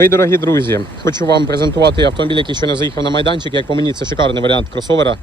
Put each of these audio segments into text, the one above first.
Мої дорогі друзі, хочу вам презентувати автомобіль, який ще не заїхав на майданчик. Як по мені, це шикарний варіант кросовера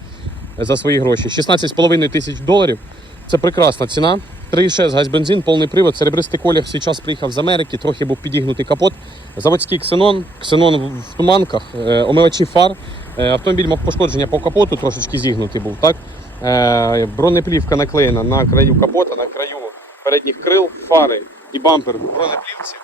за свої гроші. 16,5 тисяч доларів. Це прекрасна ціна. 3,6 газ бензин, повний привод, серебристий колір. Свій час приїхав з Америки, трохи був підігнутий капот. Заводський ксенон, ксенон в- в туманках, е, омивачі фар. Е, Автомобіль мав пошкодження по капоту, трошечки зігнутий був. Так? Е, Бронеплівка наклеєна на краю капота, на краю передніх крил, фари і бампер в бронеплівці.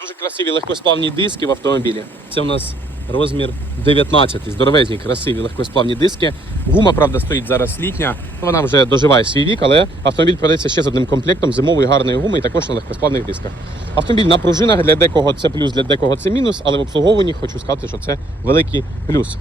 Дуже красиві легкосплавні диски в автомобілі. Це у нас розмір 19, здоровезні, красиві легкосплавні диски. Гума, правда, стоїть зараз літня. Вона вже доживає свій вік, але автомобіль продається ще з одним комплектом зимової гарної гуми і також на легкосплавних дисках. Автомобіль на пружинах для декого це плюс, для декого це мінус, але в обслуговуванні хочу сказати, що це великий плюс.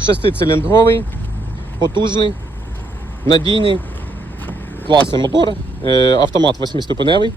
Шестициліндровий, потужний, надійний, класний мотор, е, автомат восьмиступеневий.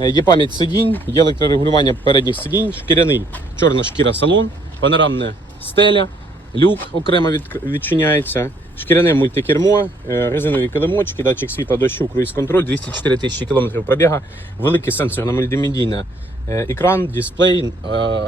Е, Є пам'ять сидінь, є електрорегулювання передніх сидінь, шкіряний, чорна шкіра салон, панорамне стеля, люк окремо від, відчиняється, шкіряне мультикермо, е, резинові килимочки, датчик світла дощу, круїз-контроль, 204 тисячі кілометрів пробіга, великий сенсорно мультимедійний е, екран, дисплей,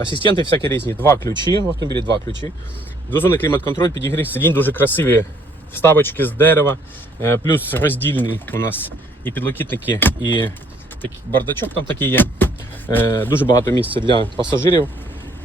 асистенти всякі різні, два ключі в автомобілі, два ключі. Двозонний клімат-контроль, підігрів сидінь, дуже красиві вставочки з дерева, плюс роздільні у нас і підлокітники, і такий бардачок там такий є. Е, Дуже багато місця для пасажирів.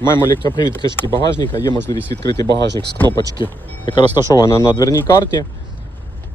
Маємо електропривід кришки багажника, є можливість відкрити багажник з кнопочки, яка розташована на дверній карті.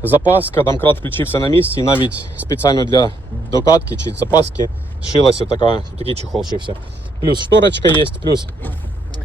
Запаска, там крат ключів все на місці, навіть спеціально для докатки чи запаски шилася така, такий чехол шився. Плюс шторочка є, плюс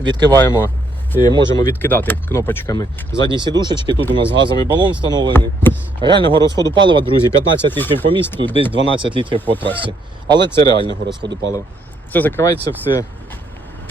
відкриваємо можемо відкидати кнопочками задні сідушечки. Тут у нас газовий балон встановлений. Реального розходу палива, друзі, 15 літрів по місту, десь 12 літрів по трасі. Але це реального розходу палива. Все закривається, все,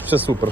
все супер.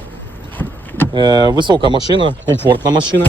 Е, висока машина, комфортна машина.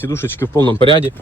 Сідушечки в повному поряді,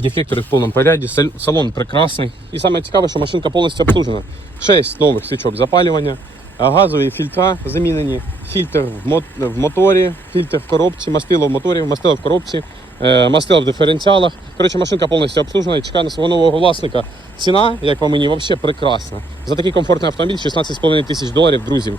дефектори в повному поряді, салон прекрасний. І саме цікаве, що машинка повністю обслужена. 6 нових свічок запалювання, газові фільтра замінені, фільтр в, мо- в моторі, фільтр в коробці, мастило в моторі, мастило в коробці, е, мастило в диференціалах. Коротше, машинка повністю обслужена і чекає на свого нового власника. Ціна, як по мені, взагалі прекрасна. За такий комфортний автомобіль 16,5 тисяч доларів, друзі.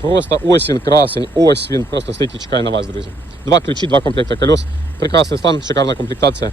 Просто ось він красень, ось він просто стоїть і чекає на вас, друзі. Два ключі, два комплекти колес. Прекрасний стан, шикарна комплектація.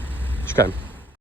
Чекаємо.